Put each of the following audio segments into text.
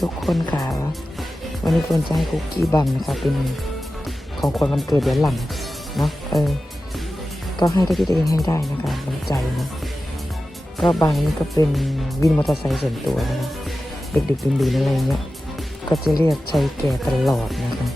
ทุกคนค่ะวันนี้ควรจะให้คุกกี้บังนะคะเป็นของขวัญวันเกิดย้อนหลังเนาะเออ ก็ให้เท่าที่ตัวเองให้ได้นะคะน้ำใจนะก็บางนี่ก็เป็นวินมอเตอร์ไซค์ส่วนตัวนะเด็กๆดื่นๆอะไรเงี้ยก็จะเรียกใช้แกตลอดนะคะ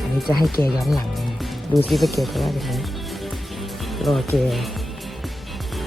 อันนี้จะให้แกย้อนหลังนะดูซิว่าแกจะว่าอย่างไรรอแก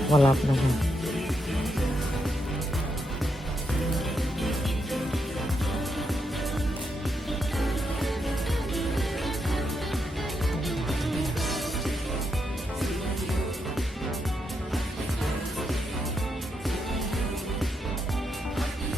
มารับนะคะ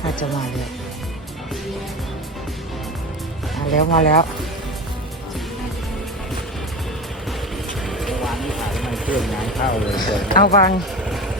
ถ้าจะมาแล้วมาแล้วมาแล้วเมื่อวานนี้ขายทำไมเครื่องงานเข้าเลยเกินเอาบัง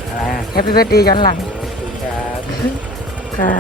อะไรอะแฮปปี้เบิร์ดเดย์ย้อนหลังขอบคุณครับค่ะ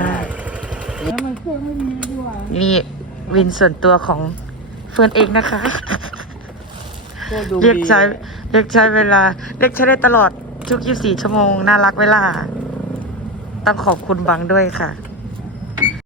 แล้วมันเครื่องไม่มีด้วยนี่วินส่วนตัวของเฟิร์นเองนะคะ ก็ดูเรียกดีใช้เรียกใช้เวลา เรียกใช้ได้ตลอดทุก 24 ชั่วโมง น่ารักเวลา ต้องขอบคุณบังด้วยค่ะ